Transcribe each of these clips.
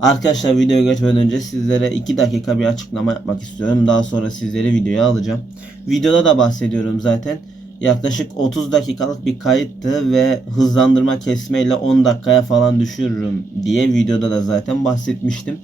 Arkadaşlar videoya geçmeden önce sizlere 2 dakika bir açıklama yapmak istiyorum. Daha sonra sizleri videoya alacağım. Videoda da bahsediyorum zaten. Yaklaşık 30 dakikalık bir kayıttı ve hızlandırma kesmeyle 10 dakikaya falan düşürürüm diye videoda da zaten bahsetmiştim.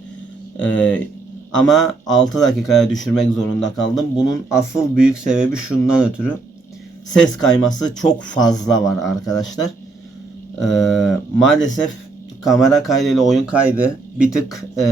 Ee, ama 6 dakikaya düşürmek zorunda kaldım. Bunun asıl büyük sebebi şundan ötürü. Ses kayması çok fazla var arkadaşlar. Ee, maalesef kamera kaydıyla oyun kaydı bir tık e,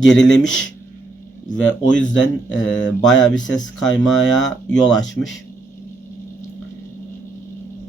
gerilemiş ve o yüzden e, baya bir ses kaymaya yol açmış.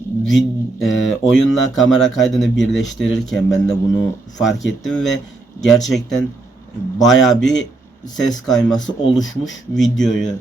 Vid- e, oyunla kamera kaydını birleştirirken ben de bunu fark ettim ve gerçekten baya bir ses kayması oluşmuş videoyu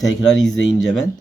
tekrar izleyince ben.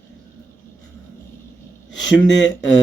Şimdi e,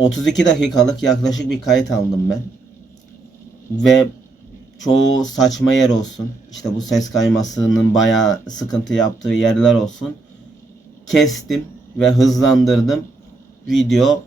32 dakikalık yaklaşık bir kayıt aldım ben. Ve çoğu saçma yer olsun. İşte bu ses kaymasının bayağı sıkıntı yaptığı yerler olsun. Kestim ve hızlandırdım. Video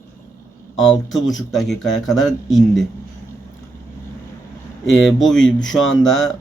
6,5 dakikaya kadar indi. Ee, bu şu anda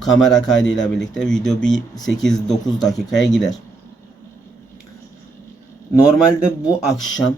kamera kaydıyla birlikte video bir 8-9 dakikaya gider. Normalde bu akşam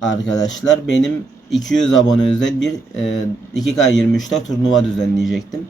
arkadaşlar benim 200 abone özel bir e, 2K23'te turnuva düzenleyecektim.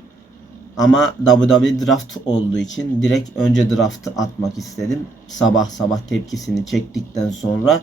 Ama WWE draft olduğu için direkt önce draftı atmak istedim. Sabah sabah tepkisini çektikten sonra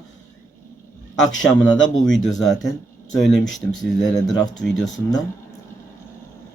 akşamına da bu video zaten söylemiştim sizlere draft videosunda.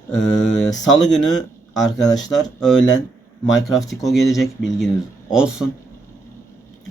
Ee, Salı günü arkadaşlar öğlen Minecraft Eco gelecek bilginiz olsun.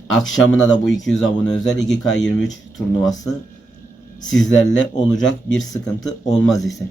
Akşamına da bu 200 abone özel 2K23 turnuvası sizlerle olacak bir sıkıntı olmaz ise.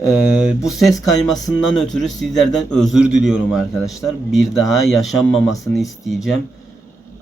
Ee, bu ses kaymasından ötürü sizlerden özür diliyorum arkadaşlar. Bir daha yaşanmamasını isteyeceğim.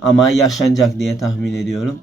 Ama yaşanacak diye tahmin ediyorum.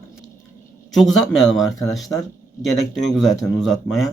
Çok uzatmayalım arkadaşlar. Gerek de yok zaten uzatmaya.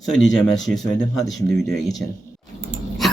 Söyleyeceğim her şeyi söyledim. Hadi şimdi videoya geçelim.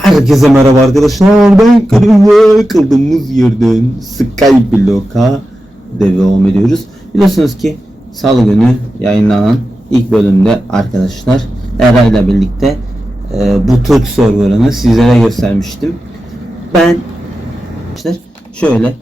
Herkese merhaba arkadaşlar ben ve kaldığımız yerden Skyblock'a devam ediyoruz. Biliyorsunuz ki salı günü yayınlanan ilk bölümde arkadaşlar Eray'la birlikte e, bu Türk serverını sizlere göstermiştim. Ben işte şöyle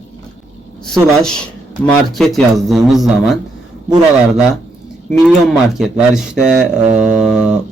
slash market yazdığımız zaman buralarda milyon market var işte eee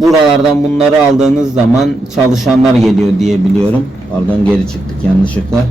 Buralardan bunları aldığınız zaman çalışanlar geliyor diye biliyorum. Pardon geri çıktık yanlışlıkla.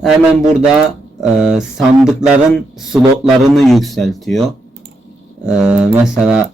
Hemen burada e, sandıkların slotlarını yükseltiyor. E, mesela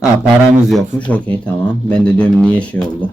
ha, paramız yokmuş. Okey tamam. Ben de diyorum niye şey oldu.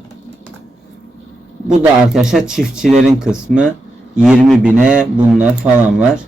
Bu da arkadaşlar çiftçilerin kısmı. 20 bine bunlar falan var.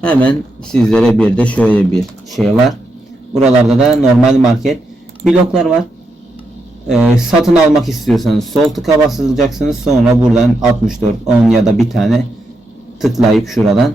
Hemen sizlere bir de şöyle bir şey var. Buralarda da normal market bloklar var. Ee, satın almak istiyorsanız sol tıka basacaksınız. Sonra buradan 64 10 ya da bir tane tıklayıp şuradan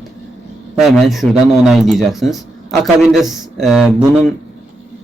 hemen şuradan onaylayacaksınız. Akabinde e, bunun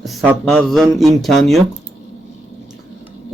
satmazlığın imkanı yok.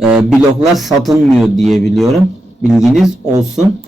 E, bloklar satılmıyor diye biliyorum. Bilginiz olsun.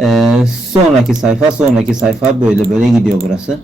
Ee, sonraki sayfa sonraki sayfa böyle böyle gidiyor burası.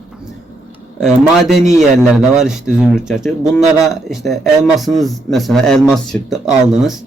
Ee, madeni yerler de var işte zümrüt çarşı. Bunlara işte elmasınız mesela elmas çıktı aldınız.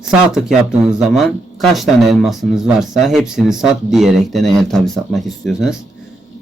Sağ tık yaptığınız zaman kaç tane elmasınız varsa hepsini sat diyerekten eğer tabi satmak istiyorsanız.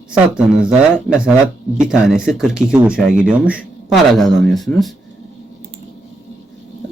Sattığınızda mesela bir tanesi 42 uçağa gidiyormuş. Para kazanıyorsunuz.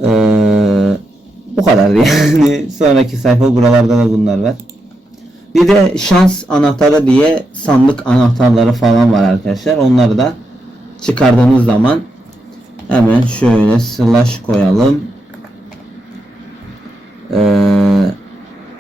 Ee, bu kadar yani. Sonraki sayfa buralarda da bunlar var. Bir de şans anahtarı diye sandık anahtarları falan var arkadaşlar. Onları da çıkardığınız zaman hemen şöyle slash koyalım. Ee,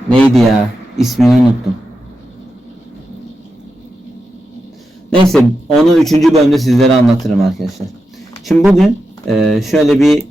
neydi ya? İsmini unuttum. Neyse onu 3. bölümde sizlere anlatırım arkadaşlar. Şimdi bugün e, şöyle bir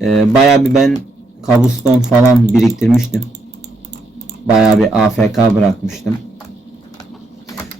e, baya bir ben kabuston falan biriktirmiştim. Bayağı bir AFK bırakmıştım.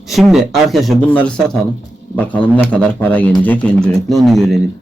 Şimdi arkadaşlar bunları satalım. Bakalım ne kadar para gelecek öncelikle onu görelim.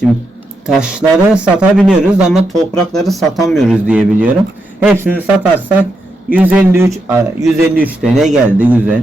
Şimdi taşları satabiliyoruz ama toprakları satamıyoruz diye biliyorum. Hepsini satarsak 153 a, 153 TL geldi güzel.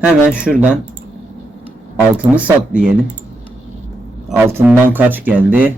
Hemen şuradan altını sat diyelim. Altından kaç geldi?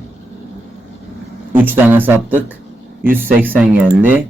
3 tane sattık. 180 geldi.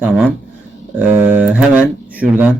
Tamam. Ee, hemen şuradan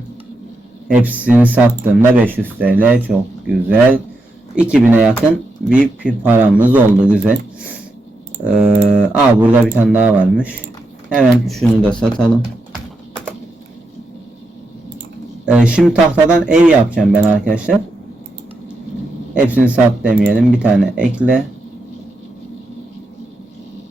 hepsini sattığımda 500 TL çok güzel. 2000'e yakın bir paramız oldu güzel. Ee, aa burada bir tane daha varmış. Hemen şunu da satalım. Ee, şimdi tahtadan ev yapacağım ben arkadaşlar. Hepsini sat demeyelim. Bir tane ekle.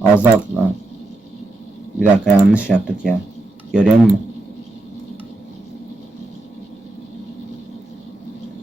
Azalt. Bir dakika yanlış yaptık ya. Görüyor musun?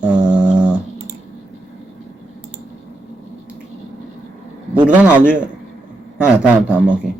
Ee, buradan alıyor. Ha tamam tamam okey.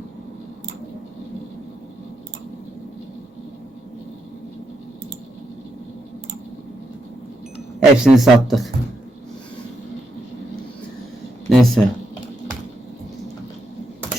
Hepsini sattık. Neyse.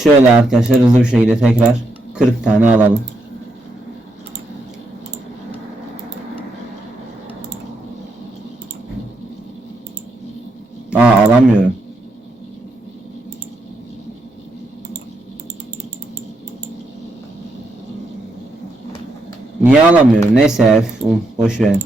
Şöyle arkadaşlar hızlı bir şekilde tekrar 40 tane alalım. Aa alamıyorum. Niye alamıyorum? Neyse um, boş verin.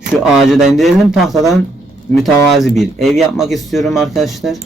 Şu ağacı da indirelim tahtadan mütevazi bir ev yapmak istiyorum arkadaşlar.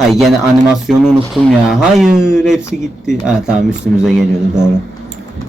Ay gene animasyonu unuttum ya. Hayır hepsi gitti. Ha tamam üstümüze geliyordu doğru.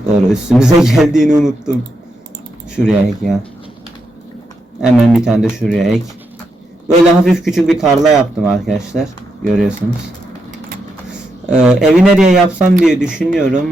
Doğru üstümüze geldiğini unuttum. Şuraya ek ya. Hemen bir tane de şuraya ek. Böyle hafif küçük bir tarla yaptım arkadaşlar. Görüyorsunuz. Ee, evi nereye yapsam diye düşünüyorum.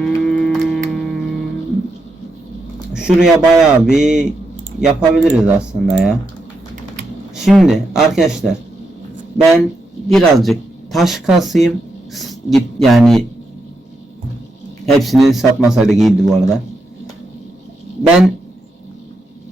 Şuraya bayağı bir yapabiliriz aslında ya. Şimdi arkadaşlar ben birazcık taş kasayım. Git yani hepsini satmasaydık iyiydi bu arada. Ben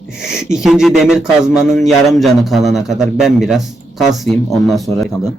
şu ikinci demir kazmanın yarım canı kalana kadar ben biraz kasayım ondan sonra kalın.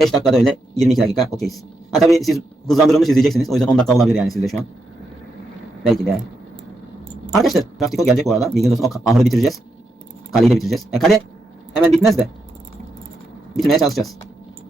5 dakikada öyle 22 dakika okeyiz. Ha tabii siz hızlandırılmış izleyeceksiniz. O yüzden 10 dakika olabilir yani sizde şu an. Belki de. Arkadaşlar Praktiko gelecek bu arada. Bilginiz olsun. O ahırı bitireceğiz. Kaleyi de bitireceğiz. E, kale hemen bitmez de. Bitirmeye çalışacağız.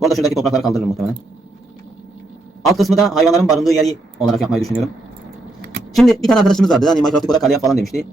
Bu arada şuradaki toprakları kaldırırım muhtemelen. Alt kısmı da hayvanların barındığı yeri olarak yapmayı düşünüyorum. Şimdi bir tane arkadaşımız vardı. Hani Minecraft'ta kale yap falan demişti.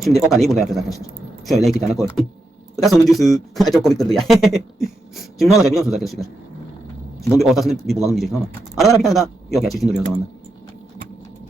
Şimdi o kaleyi burada yapacağız arkadaşlar. Şöyle iki tane koy. Bu da sonuncusu. Çok komik durdu ya. Şimdi ne olacak biliyor musunuz arkadaşlar? Şimdi bunun bir ortasını bir bulalım diyecektim ama. Aralara bir tane daha. Yok ya çirkin duruyor o zaman da.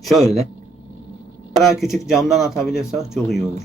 Şöyle. Ara küçük camdan atabiliyorsak çok iyi olur.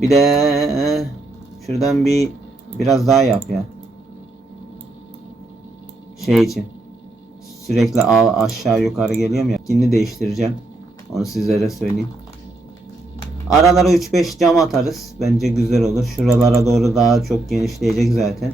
Bir de şuradan bir biraz daha yap ya. Şey için. Sürekli a- aşağı yukarı geliyorum ya. Kendini değiştireceğim. Onu sizlere söyleyeyim. Aralara 3-5 cam atarız. Bence güzel olur. Şuralara doğru daha çok genişleyecek zaten.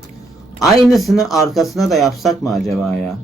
Aynısını arkasına da yapsak mı acaba ya?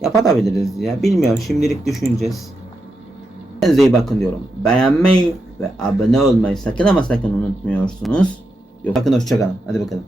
Yapabiliriz ya. Bilmiyorum. Şimdilik düşüneceğiz. Kendinize iyi bakın diyorum. Beğenmeyi ve abone olmayı sakın ama sakın unutmuyorsunuz. Yok sakın hoşçakalın. Hadi bakalım.